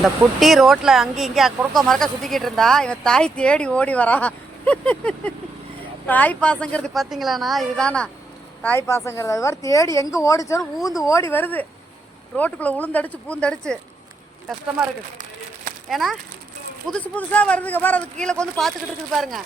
இந்த குட்டி ரோட்டில் அங்கே இங்கே கொடுக்க மறக்க சுற்றிக்கிட்டு இருந்தா இவன் தாய் தேடி ஓடி வரான் தாய் பாசங்கிறது பார்த்தீங்களாண்ணா இதுதானா தாய் பாசங்கிறது. அது மாதிரி தேடி எங்கே ஓடிச்சாலும் ஊந்து ஓடி வருது. ரோட்டுக்குள்ளே உளுந்தடிச்சு பூந்தடிச்சு. கஷ்டமாக இருக்குது. ஏன்னா புதுசு புதுசாக வருதுங்க பாரு அது கீழே கொண்டு பார்த்துக்கிட்டு இருக்குது பாருங்க.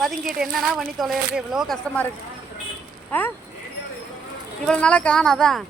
பதுங்கிட்டு என்னன்னா வண்டி தொலைகிறது இவ்வளோ கஷ்டமாக இருக்குது ஆ? இவ்வளோ நாளாக காணாதான்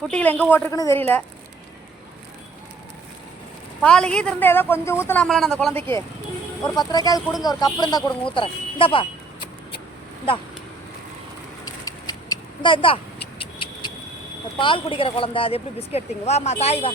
குட்டிகள் எங்கே ஓட்டிருக்குன்னு தெரியல. பால் கீது இருந்தால் ஏதோ கொஞ்சம் ஊற்றலாமல அந்த குழந்தைக்கு. ஒரு பத்து ரூபாய்க்காவது கொடுங்க ஒரு கப்பு இருந்தால் கொடுங்க ஊற்றுறேன் இந்தாப்பா. இந்தா. இந்தா இந்தா. பால் குடிக்கிற குழந்தை அது எப்படி பிஸ்கெட் திங்க? வாம்மா தாய் வா.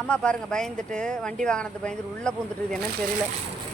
அம்மா பாருங்க பயந்துட்டு வண்டி வாங்கினது பயந்துட்டு உள்ளே பூந்துட்டு இருக்குது என்னன்னு தெரியல.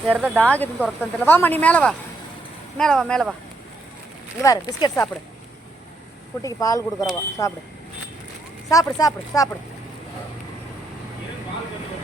வேறு ஏதோ டாக் எதுவும் துரத்தன்னு தெரியல. வாம்மா நீ மேலே வா. மேலே வா மேலே வா. இங்கே பிஸ்கெட் சாப்பிடு. குட்டிக்கு பால் கொடுக்குறவா. சாப்பிடு. சாப்பிடு சாப்பிடு சாப்பிடு.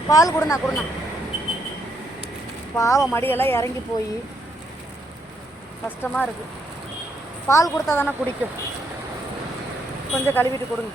பால் கொடுண்ணா கொடுண்ணா. பாவம் மடியெல்லாம் இறங்கி போய். கஷ்டமாக இருக்குது பால் கொடுத்தா தானே குடிக்கும். கொஞ்சம் கழுவிட்டு கொடுங்க.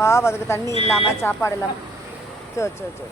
பாவம் அதுக்கு தண்ணி இல்லாமல் சாப்பாடு இல்லாமல் சோ சோ சோ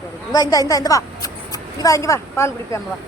சரி இந்த இந்த இந்த வா. இங்க வா இங்கே வா. பால் குடிப்பேன் வா.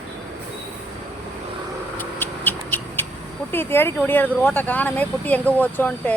குட்டியை தேடிட்டு ஓடியாருக்கு ரோட்டை காணமே. குட்டி எங்கே ஓச்சோன்ட்டு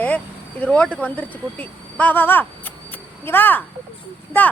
இது ரோட்டுக்கு வந்துருச்சு குட்டி. வா வா வா. இங்கே வா. இந்தா.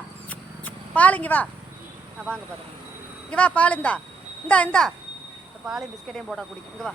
பால் இங்கே வா. ஆ வாங்க பாரு. இங்கே வா பால் இந்தா. இந்தா இந்தா. இந்த பாலையும் பிஸ்கட்டையும் போட்டால் குடிக்கும். இங்கே வா.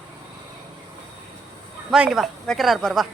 வா இங்கே வா. வைக்கிறாரு பாரு வா.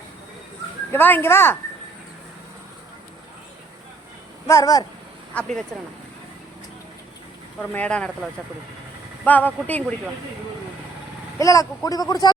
இங்கே வா இங்கே வா. வார் வார். அப்படி வச்சிடணும் ஒரு மேடான இடத்துல வச்சா குடி. வா வா குட்டியும் குடிக்கலாம் இல்லைடா குடி குடிச்சா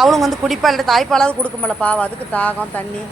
அவளுங்க வந்து குடிப்பா இல்லை தாய்ப்பாலாவது கொடுக்குமில்ல பாவம். அதுக்கு தாகம் தண்ணி.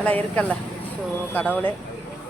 எல்லாம் இருக்கல்ல. ஸோ கடவுளே.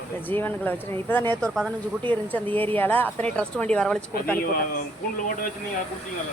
இந்த ஜீவனுக்களை வச்சு இப்போ தான் நேற்று ஒரு பதினஞ்சு குட்டி இருந்துச்சு அந்த ஏரியாவில் அத்தனை ட்ரஸ்ட் வண்டி வரவழைச்சு கொடுத்து அனுப்பிவிட்டேன். கூண்டில் ஓட்ட வச்சு நீங்கள் கொடுத்தீங்களா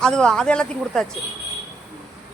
அது? அது எல்லாத்தையும் கொடுத்தாச்சு.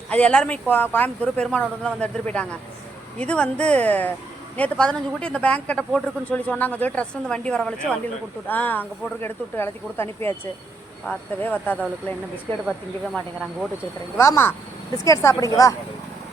அது எல்லாருமே கோ- கோயம்புத்தூர் பெருமானோடலாம் வந்து எடுத்துகிட்டு போயிட்டாங்க. இது வந்து நேற்று பதினஞ்சு குட்டி இந்த பேங்க் கிட்ட போட்டிருக்குன்னு சொல்லி சொன்னாங்க. சொல்லி ட்ரஸ்ட் வந்து வண்டி வரவழைச்சு வண்டியில் கொடுத்துட்டு ஆ அங்கே போட்டிருக்கு எடுத்து விட்டு எல்லாத்தையும் கொடுத்து அனுப்பியாச்சு. பார்த்தவே வத்தாத அவளுக்குள்ள என்ன பிஸ்கெட் பார்த்து திங்கவே மாட்டேங்கிறாங்க. ஓட்டு வச்சிருக்கிறேன் வாமா பிஸ்கெட் சாப்பிடுங்க வா.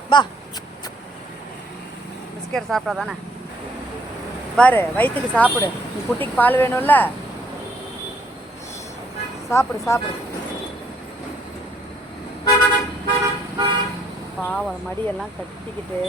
வா. பிஸ்கெட் சாப்பிட்டா தானே பாரு வயிற்றுக்கு சாப்பிடு. நீ குட்டிக்கு பால் வேணும்ல? சாப்பிடு சாப்பிடு. பாவம் மடியெல்லாம் கட்டிக்கிட்டு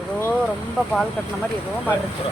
ஏதோ ரொம்ப பால் கட்டின மாதிரி ஏதோ மாறிடுச்சு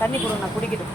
தண்ணி கொடுங்க நான் குடிக்கிட்டு.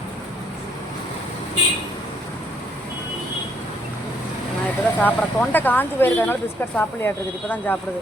நான் இப்போ தான் சாப்பிட்றேன். தொண்டை காஞ்சி போயிருக்கனால பிஸ்கட் சாப்பிடலையாட்டுருக்குது இப்போ தான் சாப்பிடுது.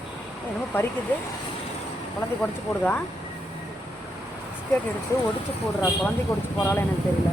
என்னமோ பறிக்குது. குழந்தை குடிச்சு போடுதான் பிஸ்கட் எடுத்து ஒடிச்சு போடுறா. குழந்தைக்கு ஒடிச்சு போகிறாலும் எனக்கு தெரியல.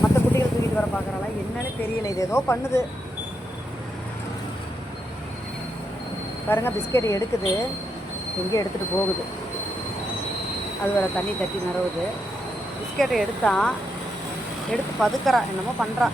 மற்ற குட்டிகள் தூக்கிட்டு வர பார்க்குறாளா என்னன்னு தெரியல. இது ஏதோ பண்ணுது. பாருங்க பிஸ்கெட் எடுக்குது. எங்கேயோ எடுத்துகிட்டு போகுது. அது வேற தண்ணி தட்டி நிறவுது பிஸ்கெட்டை எடுத்தா எடுத்து பதுக்கிறா. என்னமோ பண்ணுறா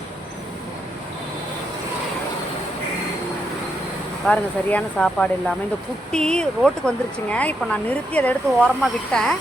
பாருங்க சரியான சாப்பாடு இல்லாமல் இந்த குட்டி ரோட்டுக்கு வந்துருச்சுங்க. இப்போ நான் நிறுத்தி அதை எடுத்து ஓரமாக விட்டேன்.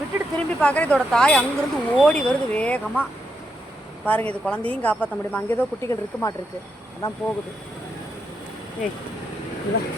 விட்டுட்டு திரும்பி பார்க்குற இதோட தாய் அங்கேருந்து ஓடி வருது வேகமாக பாருங்கள் இது குழந்தையும் காப்பாற்ற முடியுமா? அங்கே ஏதோ குட்டிகள் இருக்க மாட்டிருக்கு. அதான் போகுது. ஏய் இதான்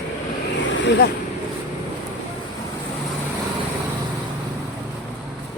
இதான்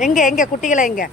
எங்கே எங்கே குட்டிகளை எங்கே?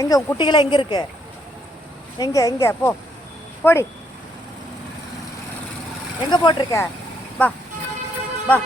எங்கே குட்டிகளை எங்கே இருக்கு? எங்கே எங்கே? போ போடி. எங்கே போட்டிருக்க? வா வா.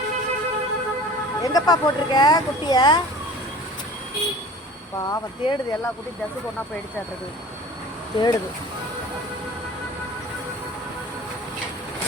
எங்கப்பா போட்டிருக்க குட்டிய? பாவம் தேடுது. எல்லா குட்டியும் தசு கொண்டா போயிடுச்சாட்டுருக்கு தேடுது.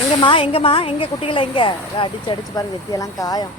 எங்கம்மா எங்கம்மா? எங்க குட்டிகளை எங்க? அடிச்சு அடிச்சு பாருங்க. வெத்தியெல்லாம் காயம்.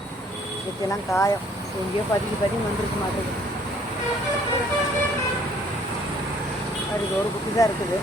வெத்தியெல்லாம் காயம். எங்கேயோ பதுங்கி பதுங்கி வந்துருக்க மாட்டேங்குது அதுக்கு ஒரு குட்டி தான் இருக்குது.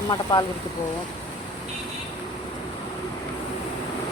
அம்மாட்ட பால் குடிக்க போவோம்.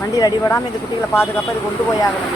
வண்டியில் அடிபடாமல் இந்த குட்டிகளை பாதுகாப்பாக இது கொண்டு போய் ஆகணும்.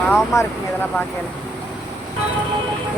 பாவமாக இருக்குங்க இதெல்லாம் பார்க்கல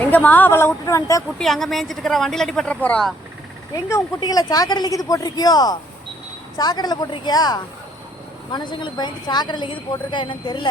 எங்கம்மா அவளை விட்டுட்டு வந்துட்டேன் குட்டி அங்கே மேய்ஞ்சிட்டு இருக்கிற. வண்டியில் அடிபட்டுற போறா. எங்கே உன் குட்டிகளை சாக்கடையில் இது போட்டிருக்கியோ? சாக்கடையில் போட்டிருக்கியா? மனுஷங்களுக்கு பயந்து சாக்கடையில் இது போட்டிருக்கா என்னன்னு தெரியல.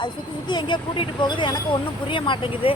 அது சுற்றி சுற்றி எங்கேயோ கூட்டிகிட்டு போகுது. எனக்கு ஒன்றும் புரிய மாட்டேங்குது.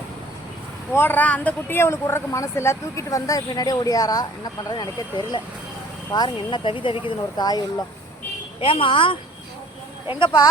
ஓடுறான். அந்த குட்டியை அவளுக்கு விட்றக்கு மனசு இல்லை. தூக்கிட்டு வந்தால் பின்னாடியே ஓடியாரா? என்ன பண்ணுறதுன்னு எனக்கே தெரியல. பாருங்க என்ன தவி தவிக்குதுன்னு ஒரு காய் உள்ள ஏம்மா எங்கப்பா?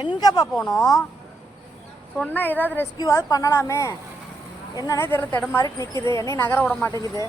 எங்கேப்பா போனோம்? சொன்னால் ஏதாவது ரெஸ்கியூவாவது பண்ணலாமே. என்னன்னே தெரியல திட மாதிரி நிற்கிது என்னையும் நகர விட மாட்டேங்குது.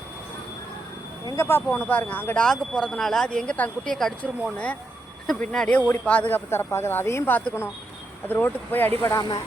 எங்கேப்பா போகணும் பாருங்கள் அங்கே டாக் போகிறதுனால அது எங்கே தன் குட்டியை கடிச்சிருமோன்னு பின்னாடியே ஓடி பாதுகாப்பு தர பார்க்குது அதையும் பார்த்துக்கணும். அது ரோட்டுக்கு போய் அடிபடாமல்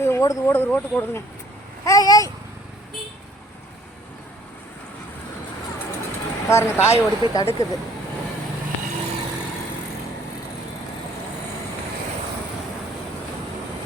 இது ஓடுது ஓடுது ரோட்டுக்கு ஓடுதுங்க. ஏய் ஏய்! பாருங்கள் தாய் ஓடி போய் தடுக்குது.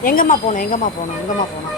எங்கம்மா போகணும் எங்கம்மா போகணும் எங்கம்மா போகணும்?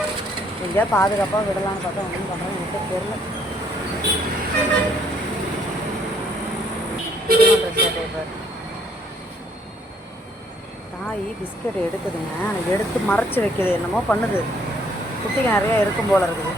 எங்கேயா பாதுகாப்பாக விடலான்னு பார்த்தா ஒன்றும் பண்ணுறோம் எனக்கு தெரியல. தாய் பிஸ்கட் எடுக்குதுங்க. எனக்கு எடுத்து மறைச்சி வைக்குது. என்னமோ பண்ணுது. குட்டிக்கு நிறையா இருக்கும் போல இருக்குது.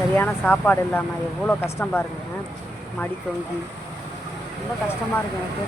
சரியான சாப்பாடு இல்லாமல் எவ்வளோ கஷ்டம் பாருங்க. மடி தொங்கி. ரொம்ப கஷ்டமாக இருக்குது எனக்கு.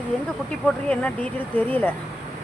இது எங்கே குட்டி போட்டிருக்கு என்ன டீட்டெயில் தெரியல.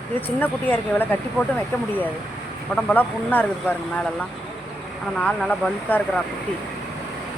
இது சின்ன குட்டியாக இருக்க இவ்வளோ கட்டி போட்டும் வைக்க முடியாது. உடம்பெல்லாம் புண்ணாக இருக்குது பாருங்க மேலெல்லாம். ஆனால் நாலு நல்லா பல்காக இருக்கிறா குட்டி.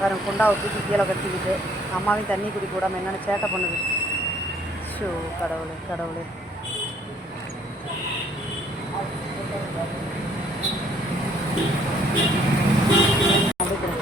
பாருங்க குண்டாவை தூக்கி கீழே கட்டிக்கிட்டு அம்மாவையும் தண்ணி குடிக்க விடாமல் என்னென்ன சேட்டை பண்ணுது. ஷோ கடவுளே கடவுளே.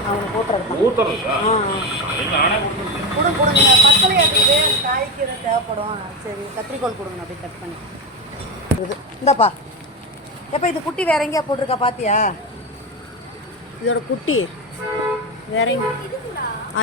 அவனை போட்டுறதுதான் ஊத்துறதா ஆ கொடுங்க கொடுங்க பத்தலை இருக்குது? காய்க்கு தேவைப்படும். சரி கத்திரிக்கோல் கொடுங்க அப்படி கட் பண்ணி. இது இந்தாப்பா. எப்போ இது குட்டி வேற எங்கேயா போட்டிருக்கா? பாத்தியா? இதோட குட்டி. வேற எங்க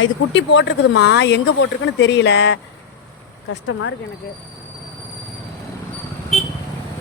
இது குட்டி போட்டிருக்குதுமா எங்கே போட்டிருக்குன்னு தெரியல. கஷ்டமாக இருக்கு எனக்கு.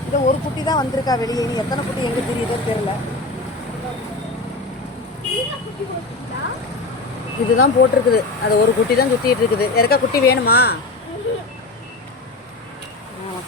இது ஒரு குட்டி தான் வந்திருக்கா வெளியே. இனி எத்தனை குட்டி எங்கே தெரியுதோ தெரியல. இதுதான் போட்டிருக்குது. அது ஒரு குட்டி தான் சுத்திட்டு இருக்குது. யாருக்கா குட்டி வேணுமா?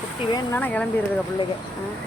குட்டி வேணும்னா கிளம்பி கிளம்பிடுதுங்க பிள்ளைங்க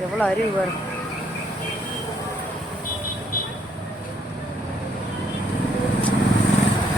எவ்வளோ அறிவு வரும்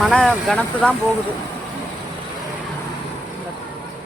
மன கணத்து தான் போகுது. இந்த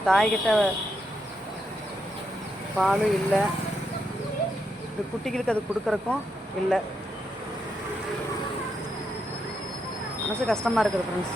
தாய்கிட்ட பாலும் இல்லை. இந்த குட்டிகளுக்கு அது கொடுக்குறக்கும் இல்லை. மனசு கஷ்டமாக இருக்குது ஃப்ரெண்ட்ஸ்